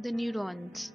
The neurons.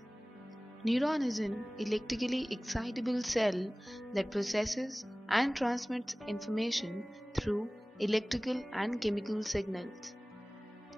Neuron is an electrically excitable cell that processes and transmits information through electrical and chemical signals.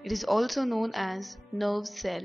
It is also known as nerve cell.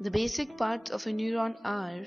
The basic parts of a neuron are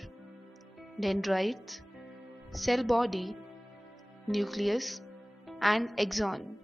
dendrites, cell body, nucleus, and axon.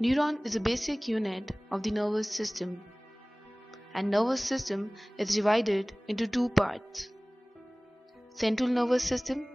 Neuron is a basic unit of the nervous system and nervous system is divided into two parts. Central nervous system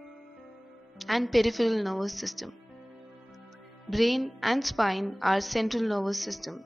and peripheral nervous system. Brain and spine are central nervous system.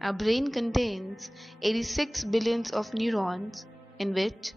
Our brain contains 86 billions of neurons in which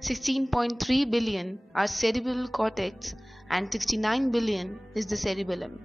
16.3 billion are cerebral cortex and 69 billion is the cerebellum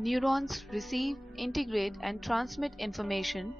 Neurons receive, integrate and transmit information.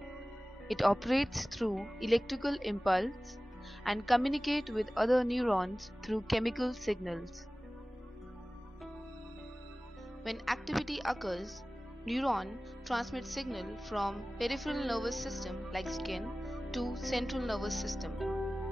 It operates through electrical impulse and communicate with other neurons through chemical signals. When activity occurs, neuron transmits signal from peripheral nervous system like skin to central nervous system.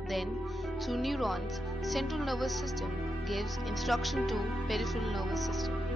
Then, through neurons, central nervous system gives instruction to peripheral nervous system.